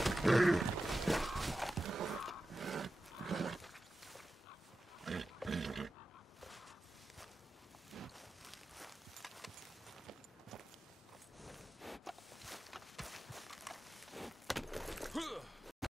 Mm-hmm.